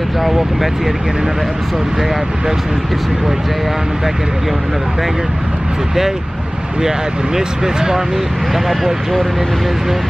good, y'all? Welcome back to yet again another episode of JI Productions. It's your boy JI, and I'm back at it again with another banger. Today, we are at the Misfits Bar Meet. Got my boy Jordan in the Mizzle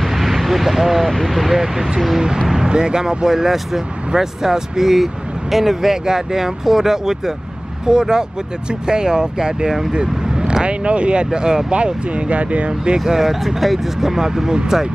with the uh with the red 15. Then got my boy Lester, versatile speed, in the vet, goddamn, pulled up with the pulled up with the toupee off, goddamn. Did- I didn't know he had the uh biotin, goddamn, big uh toupee just come out the move type.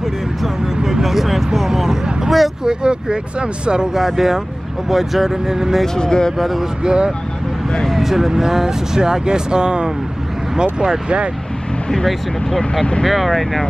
Put it in the trunk real quick, no transform on them. Real quick, real quick, something subtle, goddamn. My boy Jordan in the mix was good, brother was good. Chillin', man. So shit, I guess um Mopar Jack, he racing a, Cor- a Camaro right now,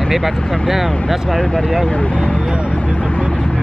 and they about to come down. That's why everybody out here.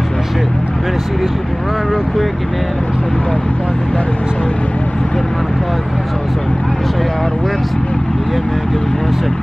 So shit, gonna see these people run real quick, and then I'm gonna show you guys the cars they got. It so a good amount of cars. So so I'll show y'all all the whips. But yeah, man, give us one second.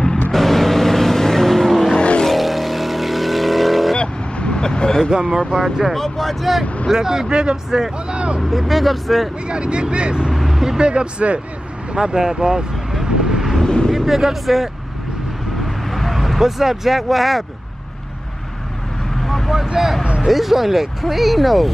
Here come Mopar Jack. Oh, boy, Jay. what's Look, he up? big upset. Hold on. He big upset. We gotta get this. He big upset. My bad, boss. He big upset. What's up, Jack? What happened? My boy Jay. This joint look clean though.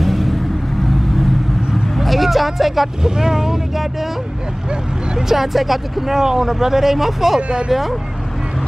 Hey, you trying to take out the Camaro owner, goddamn? You trying to take out the Camaro owner, brother? It ain't my fault, goddamn.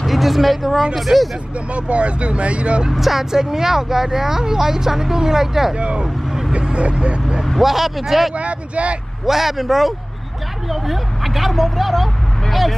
He just made the wrong You know, that's, that's decision. what the Mopars do, man, you know? Trying to take me out, goddamn. Why are you trying to do me like that? Yo. What happened, Hey, Jack? what happened, Jack? What happened, bro? You got me over here. I got him over there though. Hey,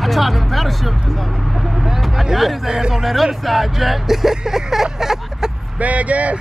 I tried to battle shift this up. I got his ass on that other side, Jack. Bad gas?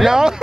No?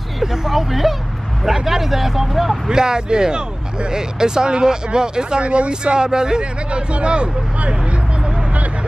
Shit. Over here. But I got his ass over there. Goddamn. It- It's only what, bro, it's only what we saw, brother. Damn, they go too.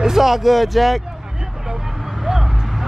It's all good, Jack.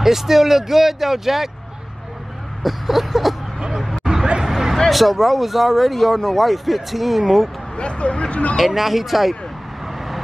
It still look good though, Jack. so bro was already on the white 15 mook, That's the original. and now he type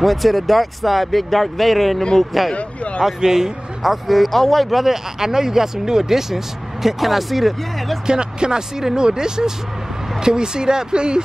went to the dark side, big Dark Vader in the mook type. I feel you. I feel you. Oh wait, brother, I, I know you got some new additions. Can, can I oh, see the Yeah, let's can I can I see the new additions? Can we see that please?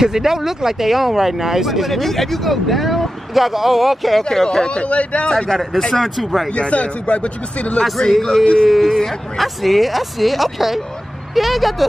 Cause it don't look like they on right now. It's, But, it's if, you, if you go down, you gotta go, oh, okay, okay, go okay, all the way down. I got it. The Hey, sun too bright. goddamn. sun too bright, but you can see the I little see green glow. See- you see Yeah, the yeah, I see it. I see it. Okay. Yeah, I got the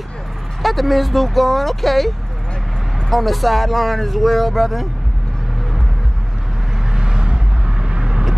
got the men's loop going. Okay. On the sideline as well, brother.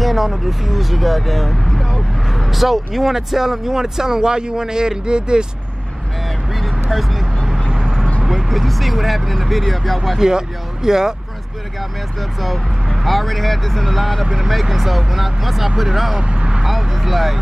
And on the diffuser, goddamn. Know, So you want to tell them? You want to tell them why you went ahead and did this? man, read it personally. Because you seen what happened in the video if y'all watched Yeah. the video. Yeah. The front splitter got messed up, so I already had this in the lineup in the making. So when I once I put it on, I was just like,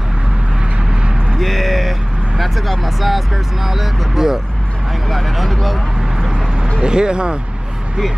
yeah. And I took off my side skirts and all that, but bro, Yeah. I ain't gonna lie, that underglow, It hit, huh? hit.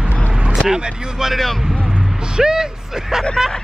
See. I had to use one of them.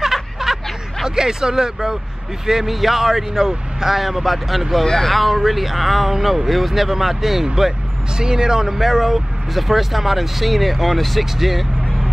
okay, so look, bro, you feel me? Y'all already know how I am about the underglow. Yeah. I don't really, I don't know. It was never my thing, but seeing it on the Mero is the first time I done seen it on the sixth gen,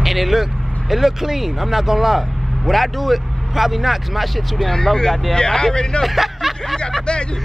and it look, it look clean. I'm not gonna lie. Would I do it? Probably not, cause my shit too damn low, goddamn. Yeah, I already know. you, you got the bag. You,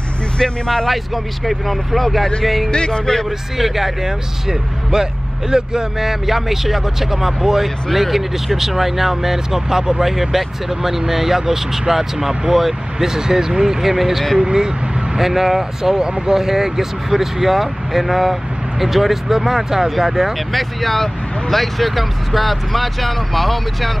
You feel me? My light's gonna be scraping on the floor, goddamn. You ain't Big gonna be able to see it, goddamn shit. But it look good, man. Y'all make sure y'all go check out my boy. Yes. Link in the description right now, man. It's gonna pop up right here. Back to the money, man. Y'all go subscribe to my boy. This is his meet, him and his Yeah. crew meet. And uh, so I'm gonna go ahead get some footage for y'all and uh, enjoy this little montage, goddamn. And make sure y'all like, share, comment, subscribe to my channel, my homie channel,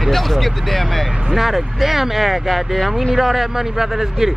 and Yes, don't sir. skip the damn ad. Not a damn ad, goddamn. We need all that money, brother. Let's get it.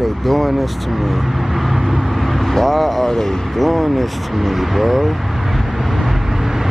They doing this to me? Why are they doing this to me, bro?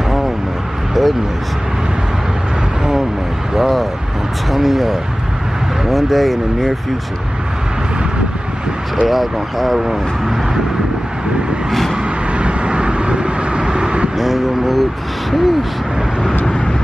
Oh my goodness. Oh my god. I'm telling y'all. One day in the near future, AI gonna have one. Manual mode. Sheesh.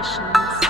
Oscillations.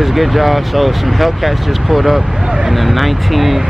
What is good, y'all? So some Hellcats just pulled up in the 1950.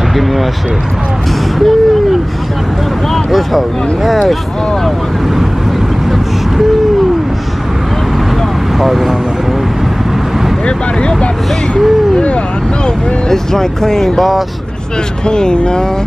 So give me one sec. This hoe nasty. On the. Everybody here about to leave. Yeah, I know, man. This joint clean, boss. It's clean, man.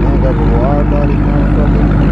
Man, got the wide body motherfucker.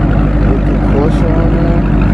With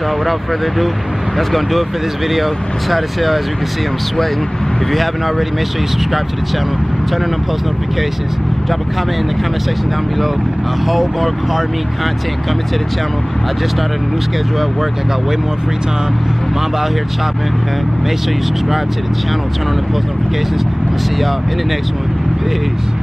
y'all, without further ado, that's gonna do it for this video. It's hot as hell, as you can see, I'm sweating. If you haven't already, make sure you subscribe to the channel, turn on them post notifications, drop a comment in the comment section down below. A whole more car meet content coming to the channel. I just started a new schedule at work. I got way more free time. Mamba out here chopping. And make sure you subscribe to the channel, turn on the post notifications. Gonna see y'all in the next one. Peace.